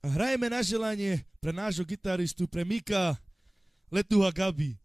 A hrajeme na želanie pre nášho gitaristu, pre Mika Letuha Gabi.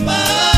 my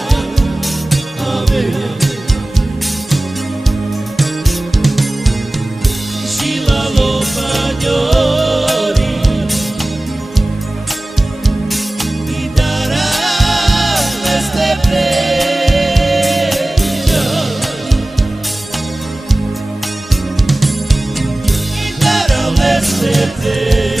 today.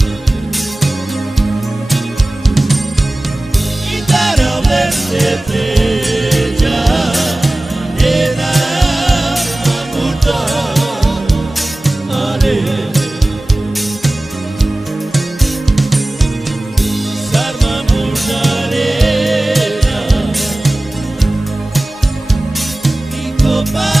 Bye.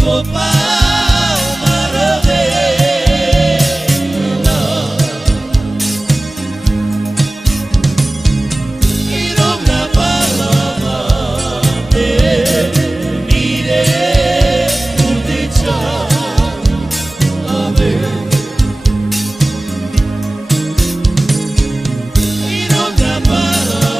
for fire.